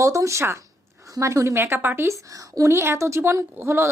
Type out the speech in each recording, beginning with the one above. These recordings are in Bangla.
গৌতম শাহ মানে উনি মেকআপ আর্টিস্ট উনি এত জীবন হলো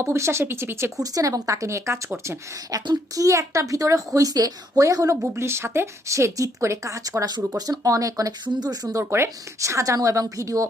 অপবিশ্বাসের পিছে পিছে ঘুরছেন এবং তাকে নিয়ে কাজ করছেন। এখন কি একটা ভিতরে হইছে, হয়ে হলো বুবলির সাথে সে জিত করে কাজ করা শুরু করছেন, অনেক অনেক সুন্দর সুন্দর করে সাজানো এবং ভিডিও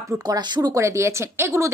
আপলোড করা শুরু করে দিয়েছেন। এগুলো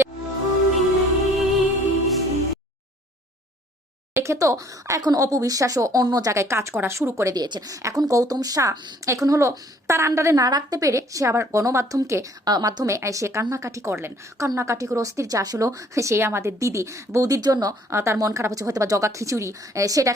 দেখে তো এখন অপবিশ্বাসও অন্য জায়গায় কাজ করা শুরু করে দিয়েছেন এখন গৌতম শাহ, এখন হলো তার আন্ডারে না রাখতে পেরে সে আবার গণমাধ্যমকে মাধ্যমে সে কান্নাকাটি করলেন। কান্নাকাটি করে অস্থির যে আসলে, সে আমাদের দিদি। বৌদির জন্য তার মন খারাপ হচ্ছে হয়তো বা জগা খিচুড়ি সেটা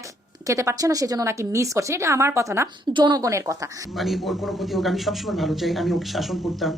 খেতে পারছে না, সেজন্য নাকি মিস করছে। এটা আমার কথা না, জনগণের কথা। মানে ওর কোনো ক্ষতি হোক আমি সবসময় ভালো চাই, আমি ওকে শাসন করতাম।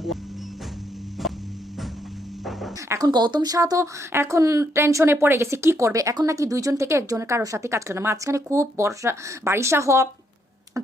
এখন গৌতম শাহ তো এখন টেনশনে পড়ে গেছে, কি করবে? এখন নাকি দুইজন থেকে একজনের কারোর সাথে কাজ করে মাঝখানে খুব বর্ষা, বারিশা হক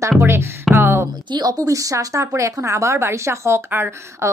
তারপরে কি অপবিশ্বাস, তারপরে এখন আবার বারিশা হক আর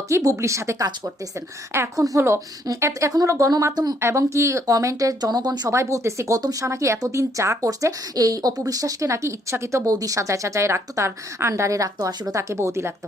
কি বুবলির সাথে কাজ করতেছেন। এখন হলো এখন হলো গণমাধ্যম এবং কি কমেন্টে জনগণ সবাই বলতেছে, গৌতম শাহ নাকি এতদিন যা করছে, এই অপবিশ্বাসকে নাকি ইচ্ছাকৃত বৌদি সাজায় সাজায় রাখতো, তার আন্ডারে রাখতো, আসলে তাকে বৌদি লাগতো।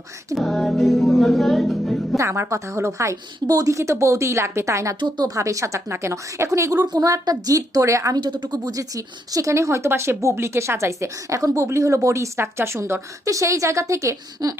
আমার কথা হলো, ভাই, বৌদিকে তো বৌদিই লাগবে, তাই না? যতভাবে সাজাক না কেন? এখন এগুলোর কোনো একটা জিদ ধরে আমি যতটুকু বুঝেছি, সেখানে হয়তো বা সে বুবলিকে সাজাইছে। এখন বুবলি হলো বডি স্ট্রাকচার সুন্দর। তো সেই জায়গা থেকে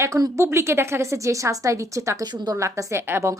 এখন বুবলিকে দেখা গেছে যে সাজটাই দিচ্ছে, তাকে সুন্দর লাগতেছে এবং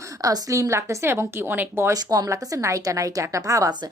স্লিম লাগতেছে এবং কি অনেক বয়স কম লাগতেছে, নায়িকা নায়িকা একটা ভাব আছে।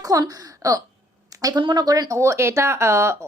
এখন এখন মনে করেন ও এটা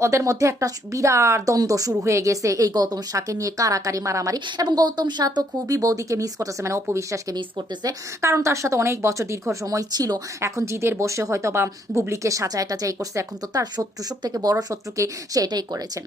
ওদের মধ্যে একটা বিরাট দ্বন্দ্ব শুরু হয়ে গেছে এই গৌতম শাহকে নিয়ে কারাকারি, মারামারি এবং গৌতম শাহ তো খুবই বৌদিকে মিস করতেছে মানে অপবিশ্বাসকে মিস করতেছে। কারণ তার সাথে অনেক বছর দীর্ঘ সময় ছিল। এখন জিদের বসে হয়তো বা বুবলিকে সাজায় টাজাই করছে। এখন তো তার শত্রু সব থেকে বড় শত্রুকে সে এটাই করেছেন।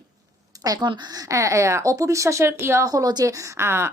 এখন অপবিশ্বাসের ইয়া হলো যে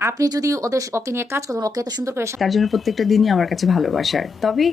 আপনি যদি ওদের ওকে নিয়ে কাজ করেন ওকে এত সুন্দর করে তার জন্য প্রত্যেকটা দিনই আমার কাছে ভালোবাসার তবে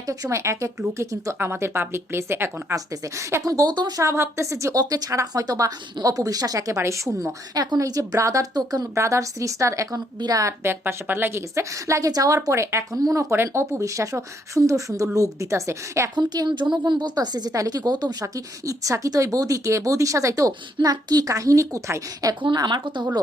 এক এক সময় এক এক লুকে কিন্তু আমাদের পাবলিক প্লেসে এখন আসতেছে। এখন গৌতম শাহ ভাবতেছে যে ওকে ছাড়া হয়তো বা অপবিশ্বাস একেবারে শূন্য। এখন এই যে ব্রাদার তো এখন ব্রাদার সিস্টার এখন বিরাট ব্যাগ পাশে পার লাগিয়ে গেছে। লাগিয়ে যাওয়ার পরে এখন মনে করেন অপবিশ্বাসও সুন্দর সুন্দর লুক দিতেছে। এখন কি জনগণ বলতেছে যে তাহলে কি গৌতম শাহ কি ইচ্ছা কি তো ওই বৌদিকে বৌদি সাজাইতো? না কি কাহিনী কোথায়? এখন আমার কথা হলো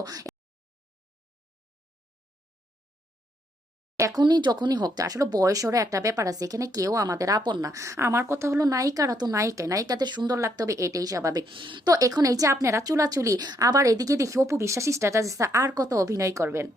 এখনই যখনই হোক আসলে বয়সেরও একটা ব্যাপার আছে এখানে কেউ আমাদের আপন না। আমার কথা হলো নায়িকারা তো নায়িকায় নায়িকাদের সুন্দর লাগতে হবে এটাই স্বাভাবিক। তো এখন এই যে আপনারা চুলাচুলি আবার এদিকে দেখি অপু বিশ্বাসী স্ট্যাটাস আর কত অভিনয় করবেন।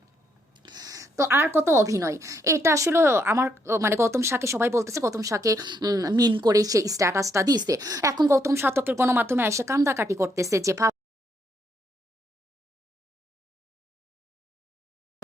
তো আর কত অভিনয়? এটা আসলে আমার মানে গৌতম শাহকে সবাই বলতেছে গৌতম উম, মিন করে সে স্ট্যাটাসটা দিয়েছে। এখন গৌতম শাতকের গণমাধ্যমে এসে কান্দাকাটি করতেছে যে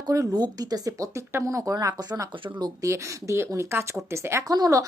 করে লোক দিতেছে, প্রত্যেকটা মনে করেন আকর্ষণ আকর্ষণ লোক দিয়ে দিয়ে উনি কাজ করতেছে। এখন হলো,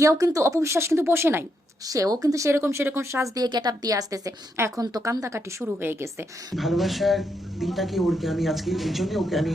ইয়েও কিন্তু অপবিশ্বাস কিন্তু বসে নাই। সেও কিন্তু সেরকম সেরকম সাজ দিয়ে গেট আপ দিয়ে আসতেছে। এখন তো কান্দাকাটি শুরু হয়ে গেছে। ভালোবাসার দিনটাকে ওরকে আমি আজকে, এই জন্য ওকে আমি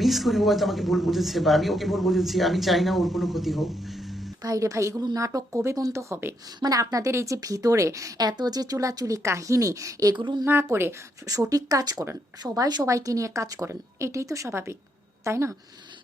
মিস করি। হয়তো আমাকে ভুল বুঝেছে বা আমি ওকে ভুল বুঝেছি, আমি চাই না ওর কোনো ক্ষতি হোক। ভাই রে ভাই, এগুলো নাটক কবে বন্ধ হবে? মানে আপনাদের এই যে ভিতরে এত যে চুলাচুলি কাহিনী, এগুলো না করে সঠিক কাজ করেন, সবাই সবাইকে নিয়ে কাজ করেন, এটাই তো স্বাভাবিক, তাই না?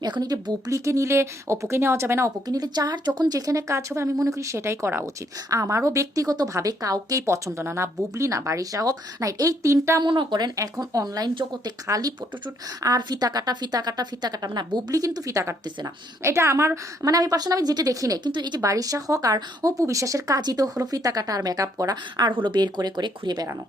এখন যে বুবলিকে নিলে অপুকে নেওয়া যাবে না, অপুকে নিলে যার যখন যেখানে কাজ হবে আমি মনে করি সেটাই করা উচিত। আমারও ব্যক্তিগতভাবে কাউকেই পছন্দ না না বুবলি, না বারিশা হোক, না এই তিনটা মনে করেন এখন অনলাইন জগতে খালি ফটোশ্যুট আর ফিতা কাটা ফিতা কাটা ফিতা কাটা, না বুবলি কিন্তু ফিতা কাটতেছে না। এটা আমার মানে আমি পার্সোনাল আমি যেটা দেখি না কিন্তু এই যে বারিশা হক আর অপু বিশ্বাসের কাজই তো হলো ফিতা কাটা আর মেকআপ করা আর হলো বের করে করে ঘুরে বেড়ানো।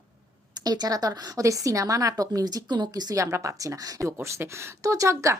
এছাড়া তো আর ওদের সিনেমা নাটক মিউজিক কোনো কিছুই আমরা পাচ্ছি না করছে। তো যাজ্ঞা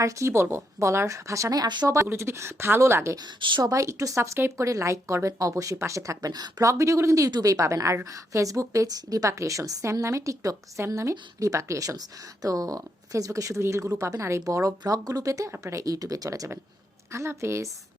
আর কি বলব? বলার ভাষা নেই। আর সবাইগুলো যদি ভালো লাগে, সবাই একটু সাবস্ক্রাইব করে লাইক করবেন, অবশ্যই পাশে থাকবেন। ব্লগ ভিডিওগুলো কিন্তু ইউটিউবেই পাবেন। আর Facebook page Ripa creations same নামে টিকটক স্যাম নামে রিপা ক্রিয়েশনস তো ফেসবুকে শুধু রিলগুলো পাবেন, আর এই বড় ব্লগগুলো পেতে আপনারা ইউটিউবে চলে যাবেন। আল্লাহ হাফেজ।